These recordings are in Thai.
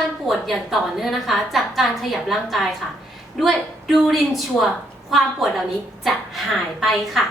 การปวดอย่างต่อเนื่องนะคะ จากการขยับร่างกายค่ะ ด้วยดูรินชัวความปวดเหล่านี้จะหายไปค่ะ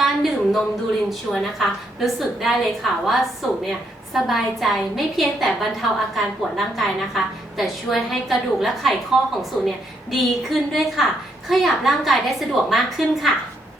การดื่มนมดูรินชัวนะคะ รู้สึกได้เลยค่ะว่าสูเนี่ยสบายใจไม่เพียงแต่บรรเทาอาการปวดร่างกายนะคะ แต่ช่วยให้กระดูกและไขข้อของสูเนี่ยดีขึ้นด้วยค่ะ ขยับร่างกายได้สะดวกมากขึ้นค่ะ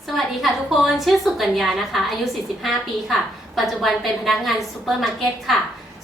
สวัสดีค่ะทุกคนชื่อสุกัญญานะคะ อายุ 45 ปีค่ะ ปัจจุบันเป็นพนักงานซูเปอร์มาร์เก็ตค่ะ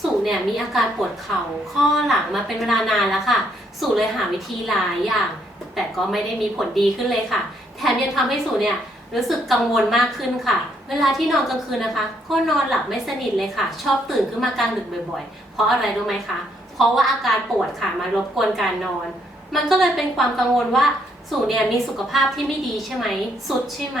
สุเนี่ยมีอาการปวดเข่าข้อหลังมาเป็นเวลานานแล้วค่ะสุเลยหาวิธีหลายอย่าง แต่ก็ไม่ได้มีผลดีขึ้นเลยค่ะ แถมยังทำให้สุเนี่ยรู้สึกกังวลมากขึ้นค่ะ เวลาที่นอนกลางคืนนะคะ ก็นอนหลับไม่สนิทเลยค่ะ ชอบตื่นขึ้นมากลางดึกบ่อยๆ เพราะอะไรรู้ไหมคะ เพราะว่าอาการปวดค่ะมารบกวนการนอน มันก็เลยเป็นความกังวลว่าสุเนี่ยมีสุขภาพที่ไม่ดีใช่ไหม สุดใช่ไหม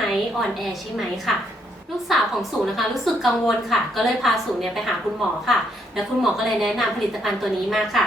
อ่อนแอใช่ไหมค่ะ ลูกสาวของสูนะคะ รู้สึกกังวลค่ะ ก็เลยพาสูเนี่ยไปหาคุณหมอค่ะ แล้วคุณหมอก็เลยแนะนำผลิตภัณฑ์ตัวนี้มาค่ะ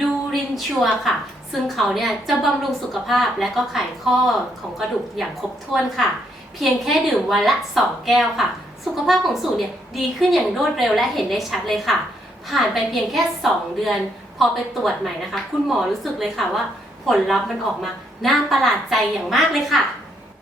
ดูรินชัวค่ะ ซึ่งเขาเนี่ยจะบำรุงสุขภาพและก็ไขข้อของกระดูกอย่างครบถ้วนค่ะ เพียงแค่ดื่มวันละ 2 แก้วค่ะ สุขภาพของสูเนี่ยดีขึ้นอย่างรวดเร็วและเห็นได้ชัดเลยค่ะ ผ่านไปเพียงแค่ 2 เดือน พอไปตรวจใหม่นะคะ คุณหมอรู้สึกเลยค่ะว่า ผลลัพธ์มันออกมา น่าประหลาดใจอย่างมากเลยค่ะ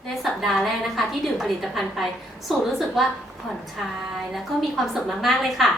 ในสัปดาห์แรกนะคะ ที่ดื่มผลิตภัณฑ์ไป สูรู้สึกว่าผ่อนคลาย แล้วก็มีความสุขมากๆเลยค่ะ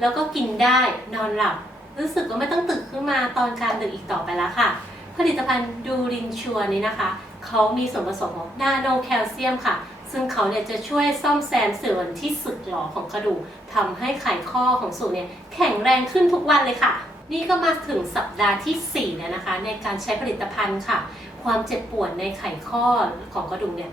แล้วก็กินได้นอนหลับ รู้สึกว่าไม่ต้องตื่นขึ้นมาตอนกลารดึกอีกต่อไปแล้วค่ะ ผลิตภัณฑ์ดูรินชัวนี้นะคะเขามีส่วนผสมของนาโนแคลเซียมค่ะ ซึ่งเขาเนี่ยจะช่วยซ่อมแซมส่วนที่สึกหรอของกระดูกทำให้ไขข้อของสูเนี่ยแข็งแรงขึ้นทุกวันเลยค่ะ นี่ก็มาถึงสัปดาห์ที่ 4 แล้วนะคะ ในการใช้ผลิตภัณฑ์ค่ะ ความเจ็บปวดในไขข้อของกระดูกเนี่ย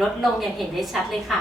ลดลงอย่างเห็นได้ชัดเลยค่ะ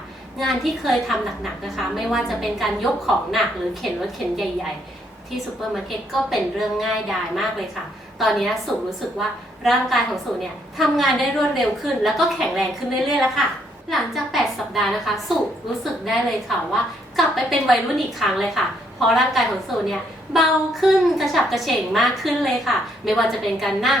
งานที่เคยทำหนักๆนะคะ ไม่ว่าจะเป็นการยกของหนักหรือเข็นรถเข็นใหญ่ ๆ ที่ซูเปอร์มาร์เก็ตก็เป็นเรื่องง่ายดายมากเลยค่ะ ตอนนี้สุรู้สึกว่าร่างกายของสุเนี่ยทำงานได้รวดเร็วขึ้น แล้วก็แข็งแรงขึ้นเรื่อยๆแล้วค่ะหลังจาก 8 สัปดาห์นะคะ สุรู้สึกได้เลยค่ะว่า กลับไปเป็นวัยรุ่นอีกครั้งเลยค่ะ ราะร่างกายของสุเนี่ยเบาขึ้นกระฉับกระเฉงมากขึ้นเลยค่ะ ไม่ว่าจะเป็นการนั่ง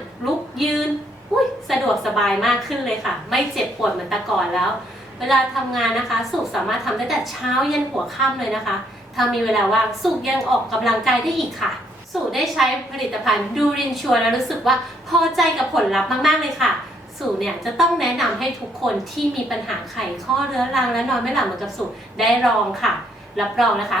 ลุกยืนอุ้ยสะดวกสบายมากขึ้นเลยค่ะ ไม่เจ็บปวดเหมือนแต่ก่อนแล้ว เวลาทำงานนะคะสุสามารถทำได้แต่เช้ายันหัวค่ำเลยนะคะ ถ้ามีเวลาว่างสุยังออกกำลังกายได้อีกค่ะสุได้ใช้ผลิตภัณฑ์ดูรินชัวแล้วรู้สึกว่าพอใจกับผลลัพธ์มาก ๆ เลยค่ะสุเนี่ยจะต้องแนะนำให้ทุกคนที่มีปัญหาไขข้อเรื้อรังและนอนไม่หลับเหมือนกับสุได้ลองค่ะ รับรองนะคะ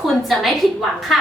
คุณจะไม่ผิดหวังค่ะ